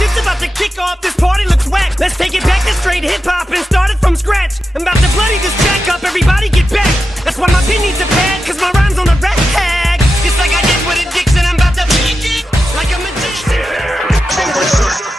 shit's about to kick off, this party looks whack. Let's take it back to straight hip hop and start it from scratch. I'm about to bloody this jack up, everybody get back. That's why my pin needs a pad, cause my rhyme's on the red tag. Just like I did with Dixon, I'm about to beat it like a magician.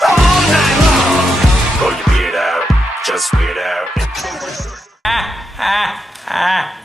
All night long. Pull your beard out, just weird out. ah, ah, ah.